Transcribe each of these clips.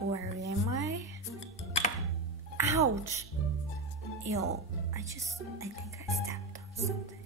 Where am I? Ouch! Ew, I just, I think I stepped on something.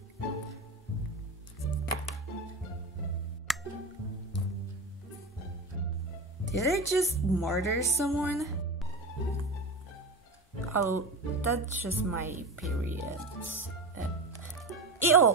Did I just murder someone? Oh, that's just my periods. Uh, ew!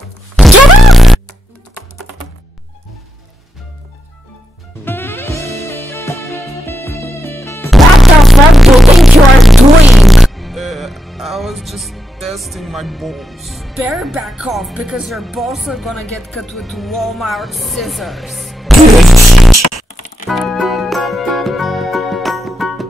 Testing my balls. Better back off because your balls are gonna get cut with Walmart scissors.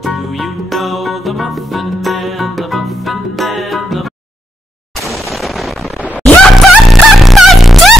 Do you know the Muffin Man, the Muffin Man, the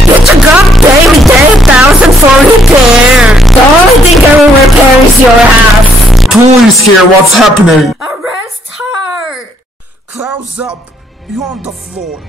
You took up baby 10,000 for repair. The only thing I will repair is your ass. Police here, what's happening? Arrest her! Clouds up! You on the floor.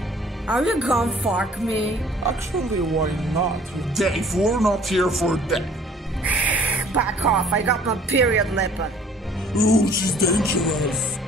Are you gonna fuck me? Actually, why not? Dave, we're not here for that. Back off, I got my period lippin'. Ooh, she's dangerous.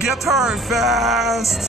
Get her fast!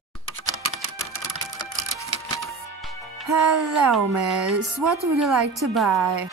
Hello, miss. What would you like to buy?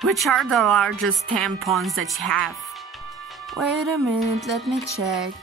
Which are the largest tampons that you have? Wait a minute, let me check.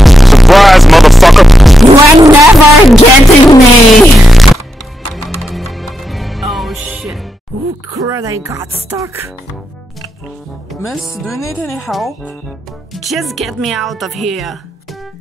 Surprise, motherfucker! You are never getting me. Oh shit. Oh crud, I got stuck. Miss, do you need any help? Just get me out of here.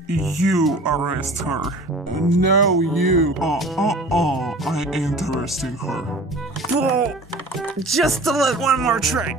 You arrest her. No, you. Uh, uh, uh. I am arresting her. Just to let one more try.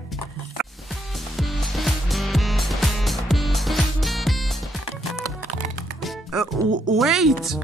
Uh, wait!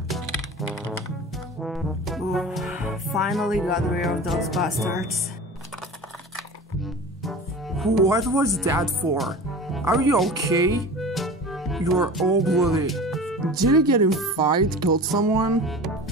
Finally got rid of those bastards. What was that for? Are you okay? You're all bloody. Did you get in fight, killed someone?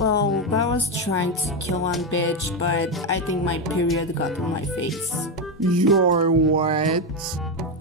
Well, I was trying to kill one bitch, but I think my period got on my face. You're what?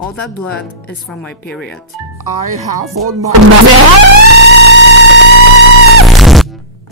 All that blood is from my period. I have on my.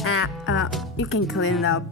Ah, uh, you can clean it up.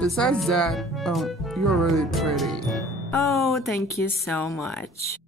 Besides that, um, you're really pretty. Oh, thank you so much.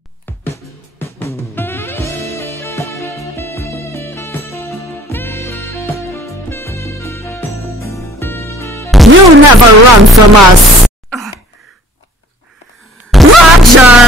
You never run from us. Roger!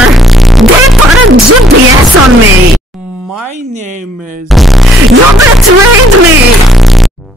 They put a GPS on me. My name is. You betrayed me.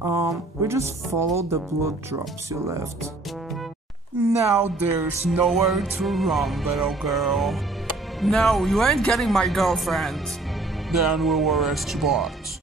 Um, we just followed the blood drops you left. Now there's nowhere to run, little girl. No, you ain't getting my girlfriend. Then we'll arrest you both.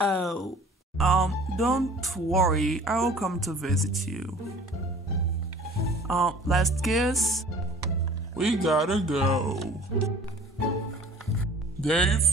Oh. Um, don't worry, I will come to visit you. Um, last kiss? We gotta go. Dave?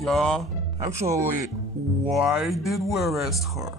Yeah? Actually, why did we arrest her?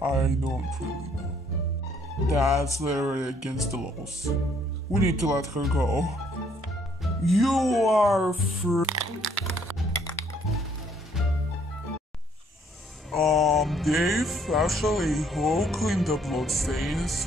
I don't really know. That's literally against the laws. We need to let her go. You are free. Um, Dave, actually, who cleaned the blood stains?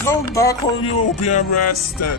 Come back or you will be arrested.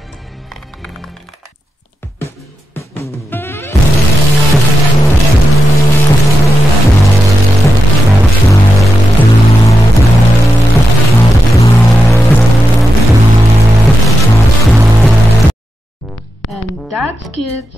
And that's kids,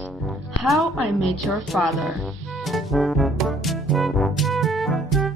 how I met your father. Bye.